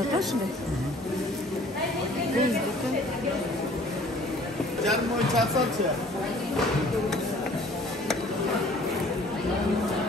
было, да, Шли? Угу.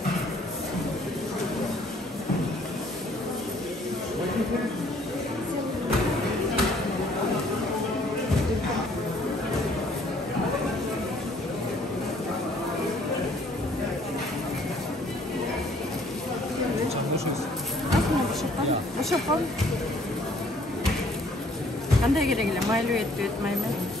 안되게 되길래 마일로 했듯 마이면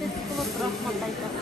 Деп болады рахмат айтады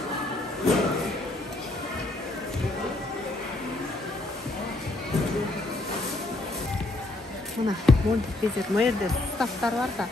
мына монтик безет мына жерде составтар бар да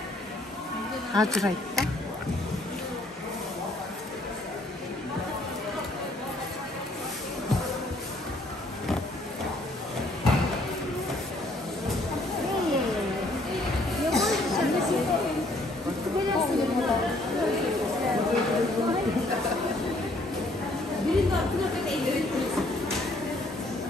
ажырайды